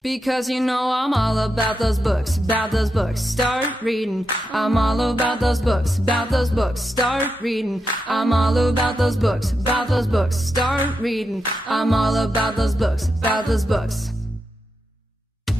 Because you know I'm all about those books, about those books, start reading. I'm all about those books, about those books, start reading. I'm all about those books, about those books, start reading. I'm all about those books, about those books.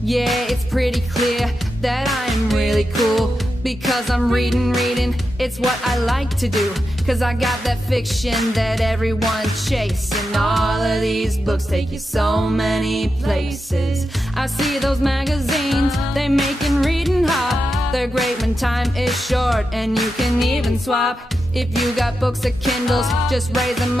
Yeah, it's pretty clear that I'm really cool. Because I'm reading, reading, it's what I like to do. Cause I got that fiction that everyone's chasing. All of these books take you so many places. I see those magazines, they making reading hot. They're great when time is short and you can even swap. If you got books or Kindles, just raise them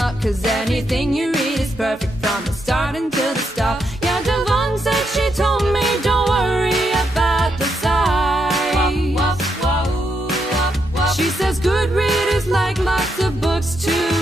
up. Cause anything you read is perfect from the start until the stop. Yeah, Devon said she told me don't worry about the size. She says good like of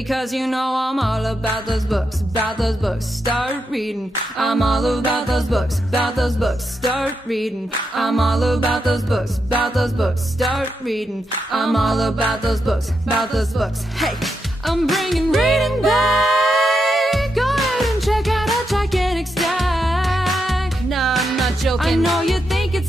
Because you know I'm all about those books, about those books, start reading. I'm all about those books, about those books, start reading. I'm all about those books, about those books, start reading. I'm all about those books, about those books. Hey, I'm bringing reading back. Go ahead and check out our gigantic stack. Nah, I'm not joking. I know you think it's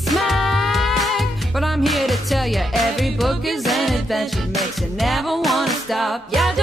smack, but I'm here to tell you every book is an adventure, makes you never wanna stop. Yeah,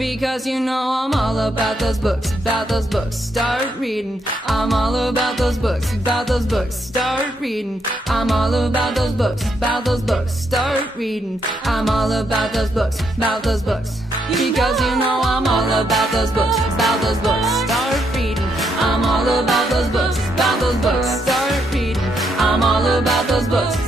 Because you know I'm all about those books, about those books, start reading. I'm all about those books, about those books, start reading. I'm all about those books, about those books, start reading. I'm all about those books, about those books. Because you know I'm all about those books, about those books, start reading. I'm all about those books, about those books, start reading. I'm all about those books,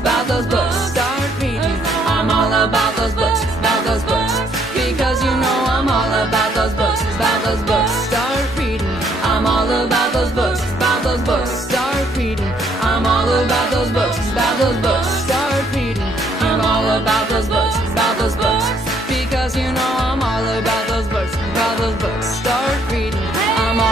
about those books,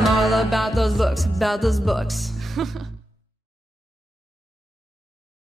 I'm all about those books, about those books.